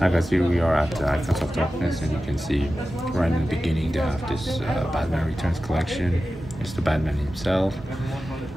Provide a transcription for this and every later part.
Like I see, we are at the Icons of Darkness, and you can see right in the beginning they have this uh, Batman Returns collection. It's the Batman himself,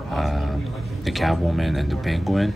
uh, the Catwoman, and the Penguin.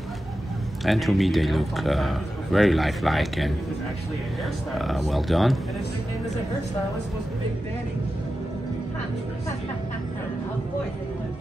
And to me, they look uh, very lifelike and uh, well done. A.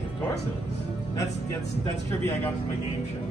Of course it is. That's that's that's trivia I got from my game show.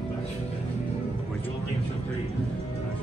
Game show three.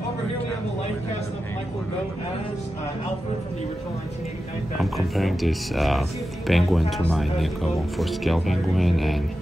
Over here we have a life cast of Michael Gough as uh, Alfred from the original 1989. I'm comparing this uh, penguin to my NECA 1 4 scale penguin, and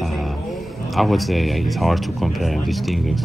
uh, I would say it's hard to compare. This thing looks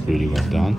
really well done.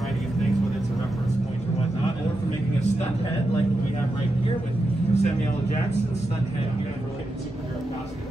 Or for making a stunt head like we have right here with Samuel L. Jackson, stunt head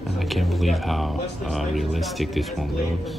And I can't believe how uh, realistic this one looks.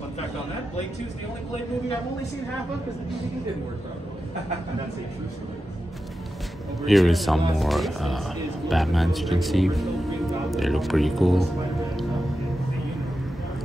Fun fact on that, Blade 2 is the only Blade movie I've only seen half of because the DVD didn't work properly. That's a true story. Here is some more uh, Batmans you can see. They look pretty cool.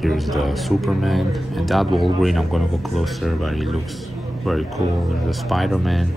Here's the Superman and that Wolverine. I'm gonna go closer, but he looks very cool. There's the Spider-Man,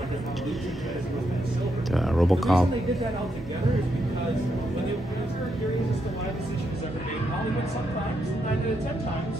the RoboCop. They did that all together because when they were curious as to why this issue was ever made in Hollywood, sometimes, nine out of ten times,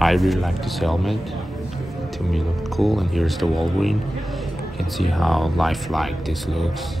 I really like this helmet. To me, look cool. And here's the Wolverine. You can see how lifelike this looks.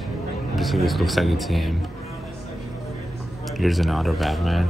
Basically, this looks like it's him. Here's another Batman.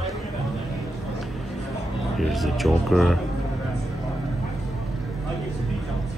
Here's the Joker.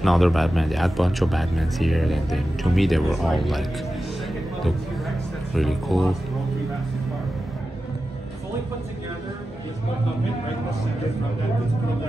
Another Batman. They had a bunch of Batmans here, and then to me, they were all like look really cool. Put together is from that particular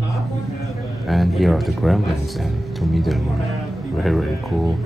have uh, And here are the gremlins, and to me they were very very cool.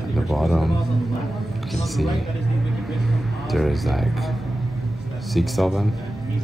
At the bottom, you can see there is like six of them,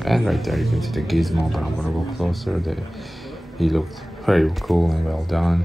and right there you can see the gizmo. But I'm gonna go closer. The, he looked very cool and well done.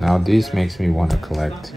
Now this makes me want to collect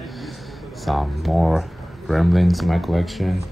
some more gremlins in my collection.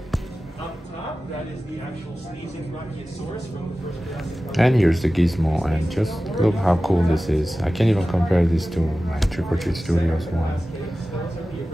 And here's the gizmo, and just look how cool this is. I can't even compare this to my Trick or Treat Studios one.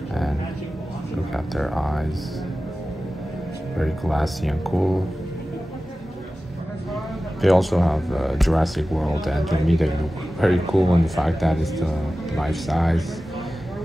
And look at their eyes. Very glassy and cool. They also have uh, Jurassic World, and to me they look very cool. And the fact that it's the life size,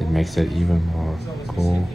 it makes it even more cool.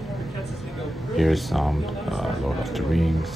Here's some uh, Lord of the Rings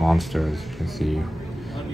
monsters. You can see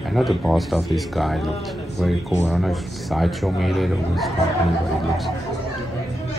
I know the bust of this guy looked very cool. I don't know if Sideshow made it or his company, but it looks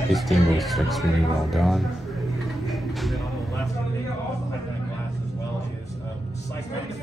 his thing was extremely well done.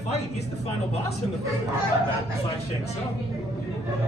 Fight. He's the final boss in the first one, that besides Shang Tsung.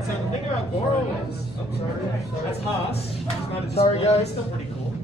So the thing about Goro is, oh, sorry, that's Haas. He's not a Sorry, guys. He's still pretty cool.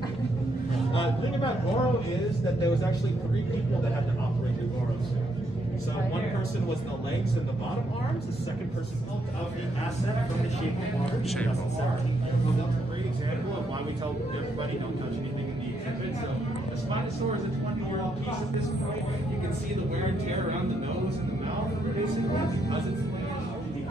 Uh, the thing about Goro is that there was actually three people that had to operate the Goro suit. So one person was the legs and the bottom arms. The second person built out the asset from the shape of water. Shape of water. That's a great example of why we tell everybody don't touch anything in the exhibit. So the Spinosaurus is a 20-year-old piece at this point. You can see the wear and tear around the nose and the mouth, basically, because it's the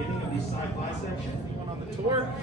beginning of the sci-fi section. If you went on the tour,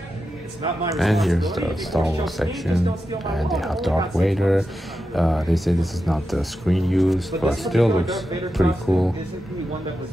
it's not my And here's the Star Wars section, and they have Darth Vader. Uh, they say this is not the screen used, but still looks pretty cool.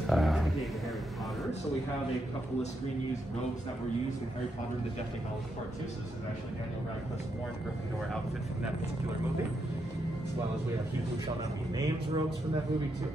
Uh, So we have a couple of screen used robes that were used in Harry Potter and the Deathly Hallows Part 2. So this is actually Daniel Radcliffe's worn Gryffindor outfit from that particular movie. As well as we have Hugh Who Shall Not Be Names robes from that movie too.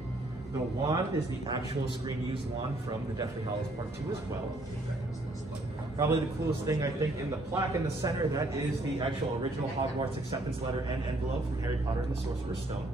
The wand is the actual screen used wand from the Deathly Hallows Part 2 as well. Probably the coolest thing I think in the plaque in the center, that is the actual original Hogwarts acceptance letter and envelope from Harry Potter and the Sorcerer's Stone.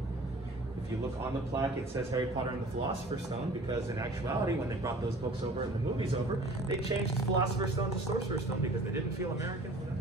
If you look on the plaque, it says Harry Potter and the Philosopher's Stone because in actuality, when they brought those books over and the movies over, they changed Philosopher's Stone to Sorcerer's Stone because they didn't feel American. If you didn't get enough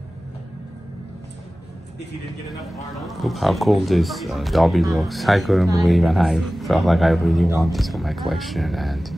Arnold, look how cool this uh, Dobby looks. I couldn't believe, and I felt like I really want this for my collection. And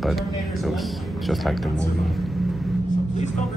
but it looks just like the movie.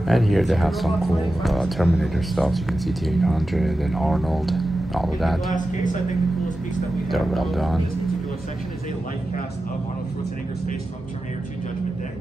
And here they have some cool uh, Terminator stuff. You can see T800 and Arnold all of that. the glass case, I think the coolest piece that we have They're well done. this section is a life cast of Arnold Schwarzenegger's face from Terminator 2 Judgment Day.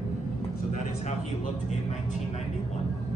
So that is how he looked in 1991.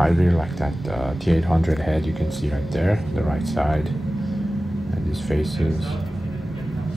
I really like that uh, T800 head you can see right there, the right side. And these faces,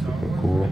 super cool.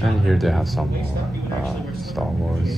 And here they have some more uh, Star Wars.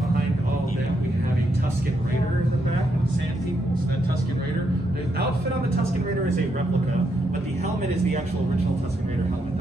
Behind all that, we have a Tusken Raider in the back, Sand People. So that Tusken Raider, the outfit on the Tusken Raider is a replica, but the helmet is the actual original Tusken Raider helmet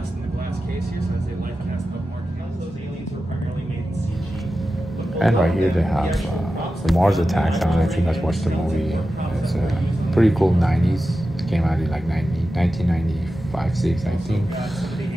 cast in the glass case here, so that's a life cast of Mark Those aliens were primarily made in CG. And right here they have uh, the Mars Attacks. I don't know if you guys watched the movie. It's a pretty cool 90s. It came out in like 90, 1995, 6 I think.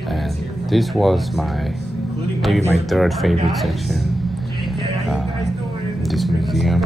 And this was my maybe my third favorite section uh, in this museum.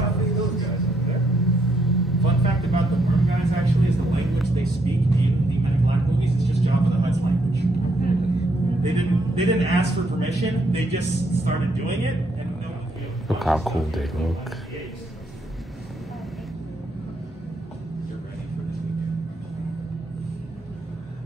Fun fact about the worm guys actually is the language they speak in the Men in Black movies is just Jabba the Hutt's language. They didn't they didn't ask for permission. They just started doing it, and no one. Look how cool they look. You're ready for this weekend.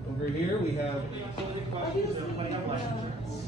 Over here we have a polling question. Does everybody have life insurance?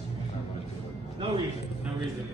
No reason. No reason.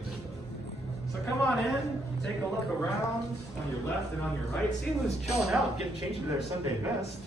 So come on in, take a look around on your left and on your right. See who's chilling out, getting changed to their Sunday best.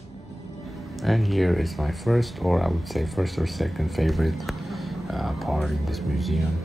And here is my first, or I would say first or second favorite uh, part in this museum.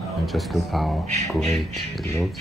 And just look how great it looks.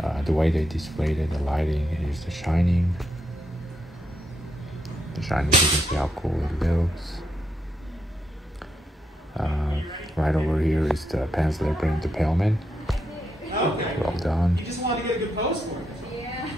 Uh, the way they displayed it, the lighting, is the shining. The shining, you can see how cool it looks. Uh, right over here is the Panther Bring the Paleman. Well done. You just wanted to get a good pose for it. Yeah.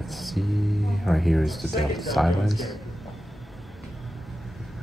Let's see. Right here is the Delta Silence. If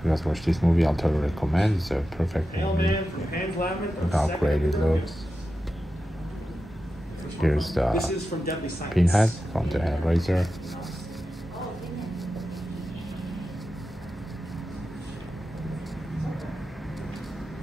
you guys watch this movie, I'll totally recommend. It's a perfect movie. Mailman from Pan's Look how great it looks. Here's This the is from Pinhead from the Hellraiser.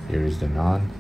Here is the Nun.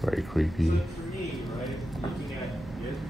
Very creepy. So for me, right, looking at it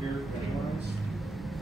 here, Pennywise, looking at him directly.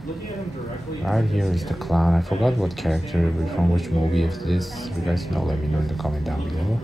Right here is the clown. I forgot what character, from which movie is this. If you guys know, let me know in the comment down below.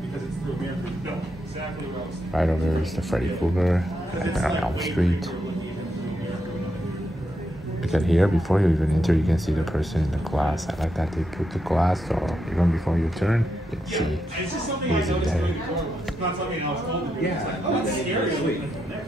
Because it's through a mirror. No, exactly what I was thinking. Right over here is the Freddy Krueger, Because it's Nightmare on Elm Street. creepier looking at him through a mirror. Because here, before you even enter, you can see the person in the glass. I like that they put the glass, so even before you turn, you can see. It's just something I Who's in there? really before. It's not something I was told to do. It's like, oh, that's scary. looking from there.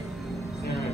Yeah.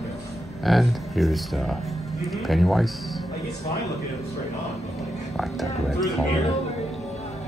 And here's the Mm-hmm. Pennywise, Like he's fine looking at him straight on, but like like that through red the mirror. color.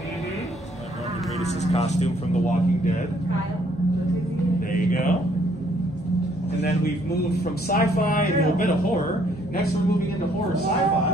Mm-hmm. Costume from The Walking Dead. There you go. And then we've moved from sci-fi into a bit of horror. Next, we're moving into horror sci-fi.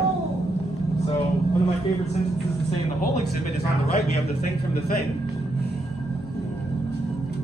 So one of my favorite sentences to say in the whole exhibit is on the right. We have the thing from the thing.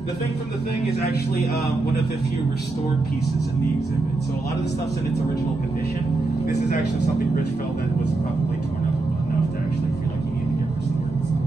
The thing from the thing is actually um, one of the few restored pieces in the exhibit. So a lot of the stuff's in its original condition. This is actually something Rich felt that was probably torn up enough to actually feel like he needed to get restored and stuff.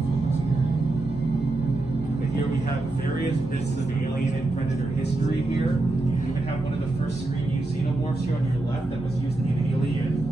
But here we have various bits of alien and predator history here. You even have one of the first screen use xenomorphs here on your left that was used in Alien.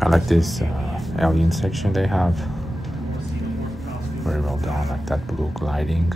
I like this uh, alien section they have. Very well done, like that blue gliding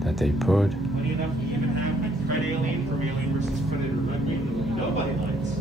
that they put. Funny enough, we even have Red Alien from Alien vs. Predator Requiem, the movie nobody likes.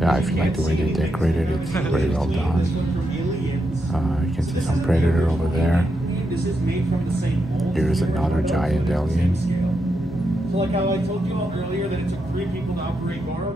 Yeah, I feel like the way they decorated it, very well done. one from Aliens. Uh, you can see some predator over there. This is made from the same mold. Here's another giant alien. So like how I told you all earlier that it took three people to operate Goro,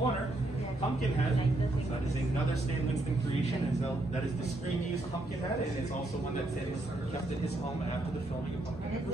corner. Pumpkinhead. So that is another Stan Winston creation. As well. That is the screen used Pumpkinhead, and it's also one that Stan Winston kept in his home after the filming of Pumpkinhead.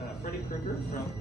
Uh, Freddy Krueger from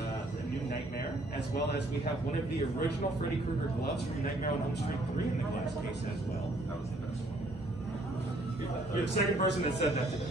uh, The New Nightmare, as well as we have one of the original Freddy Krueger gloves from Nightmare on Elm Street 3 in the glass case as well. That was the best one. You're the second person that said that today.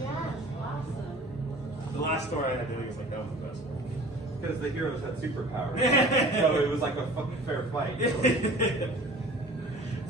Yes, awesome. The last story I had to do was like, that was the best one. Because the heroes had superpowers. so it was like a fucking fair fight. this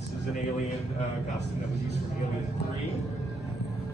is an alien uh, costume that was used for Alien 3.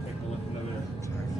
Take a look at another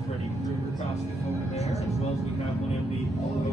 Freddy Krueger costume over there, as well as we have one of the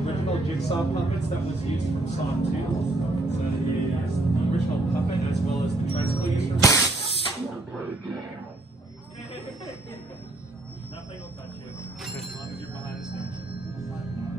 original Jigsaw puppets that was used from Saw 2. So it is the original puppet as well as the tricycle used for Nothing will touch you as long as you're behind the stage.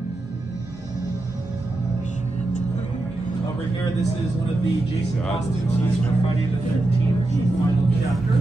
Over here, this is one of the Jason costumes used for Friday the 13th, final chapter.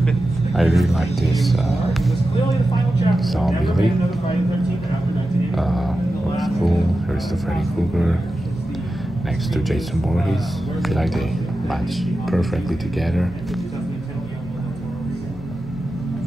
I really like this. Uh, It was clearly the final chapter. Zombie League. another Friday the 13th after 1980. uh, looks cool. Here's the Freddy Krueger next to Jason Voorhees. I feel like they match perfectly together.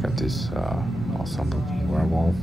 Got this uh, awesome looking werewolf.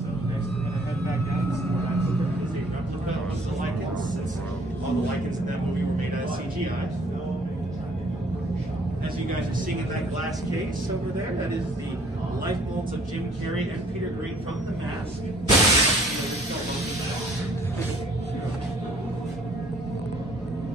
So next we're gonna head back down. This is where I'm looking. This is a replica of the Lycans, since all the Lycans in that movie were made out of CGI. As you guys are seeing in that glass case over there, that is the life molds of Jim Carrey and Peter Greene from The Mask.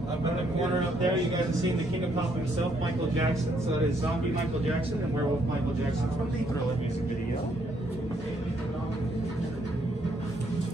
Up in the corner up there, you guys are seeing the King of Pop himself, Michael Jackson. So that is Zombie Michael Jackson and Werewolf Michael Jackson from the Thriller music video.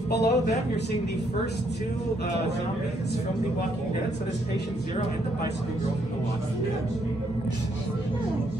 Below them, you're seeing the first two uh, zombies from The Walking Dead. So this Patient Zero and the Bicycle Girl from The Walking Dead. And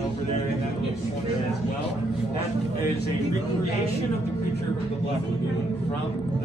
over there in that little corner as well, that is a recreation of the creature of the Black Lagoon from, or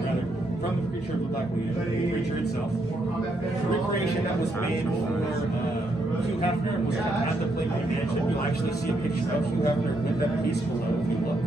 rather, from the creature of the Black Lagoon, the creature itself. It's a recreation that was made for uh, Hugh Hefner and was at the Playboy Mansion. You'll actually see a picture of Hugh Hefner with that piece below if you look.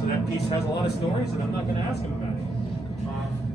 So that piece has a lot of stories, and I'm not going to ask him about it.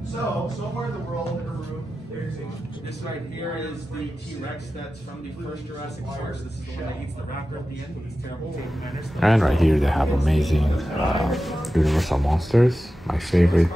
So, so far the world in a room, This right here is the T-Rex that's from the first Jurassic Park. This is the one that eats the raptor at the end with his terrible. And right here they have amazing uh, Universal Monsters. My favorite,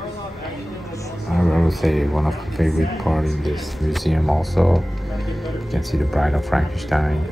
I would say one of my favorite part in this museum also. You can see the Bride of Frankenstein.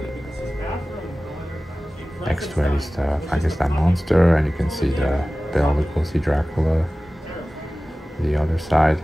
Next to it is the Frankenstein monster, and you can see the Bela Lugosi Dracula. The other side.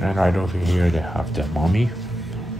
And right over here they have the mummy.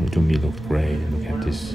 It to me looked great. Look at this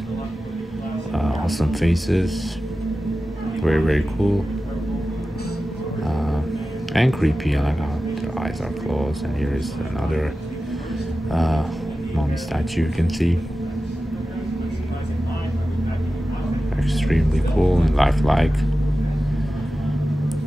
uh, awesome faces. Very very cool. Uh, and creepy. Like how their eyes are closed. And here is another uh, mummy statue. You can see extremely cool and lifelike.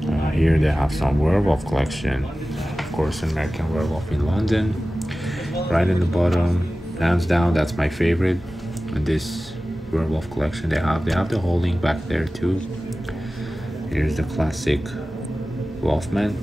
Uh, here they have some werewolf collection. Of course, American Werewolf in London. Right in the bottom, hands down, that's my favorite. And this werewolf collection they have, they have the holding back there too. Here's the classic Wolfman.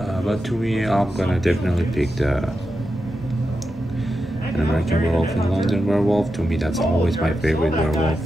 Uh, but to me, I'm gonna definitely pick the an American Werewolf in London werewolf. To me, that's always my favorite werewolf.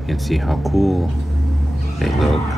You can see how cool they look.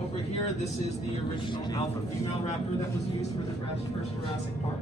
Over here, this is the original alpha female raptor that was used for the first Jurassic Park.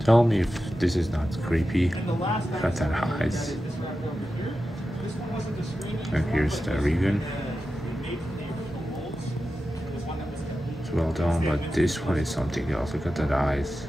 Tell me if this is not creepy. And the last Got that eyes. is this raptor over here. This one wasn't a screen And here's the Regan. Uh, made from the original molds. It was one that was It's well done, but this one is something else. Look at that eyes.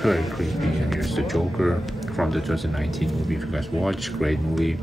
Very creepy. And here's the Joker from the 2019 movie. If you guys watch, great movie.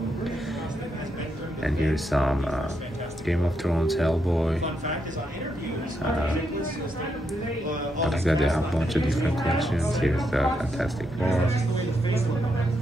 And here's some uh, Game of Thrones, Hellboy. Uh, I like that they have a bunch of different collections. Here's the Fantastic Four.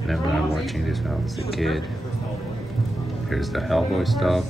Remember I'm watching this when I was a kid. Here's the Hellboy stuff.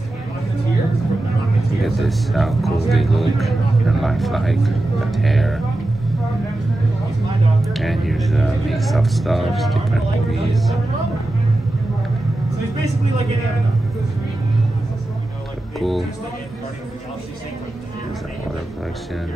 Look at this, how cool they look and lifelike, that hair. And here's a mix of stuff, different movies. So he's basically like any other. You know, like they Cool. used to get Guardians of the Galaxy same with the Here's another collection.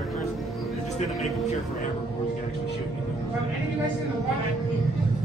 Just gonna make a cure for amber before we can actually shoot anything.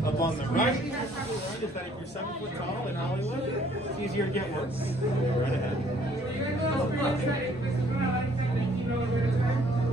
Up on the right, is that if you're seven foot tall in Hollywood, it's easier to get work. Right ahead.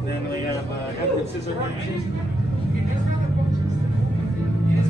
Then we have uh, Edward Scissorhands.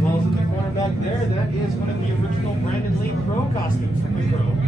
Well as in the corner back there, that is one of the original Brandon Lee Crow costumes from the Crow.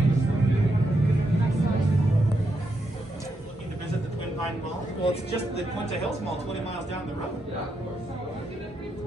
Looking to visit the Twin Pine Mall? Well, it's just the Puente Hills Mall, 20 miles down the road.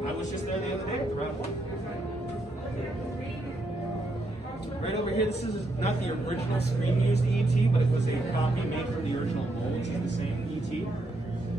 I was just there the other day at the Route 1. Right over here, this is not the original screen used ET, but it was a copy made from the original molds of the same ET. It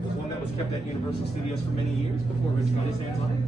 was one that was kept at Universal Studios for many years before Rich hands on it.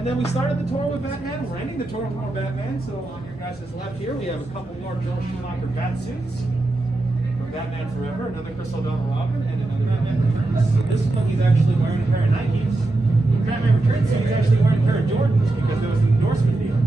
And then we started the tour with Batman. We're ending the tour with Batman. So on your guys' left here, we have a couple more Joel Schumacher bat suits. From Batman Forever, another Chris O'Donnell Robin, and another Batman Returns. So this one he's actually wearing a pair of Nikes. Batman Returns, he's actually wearing a pair of Jordans because there was an endorsement deal.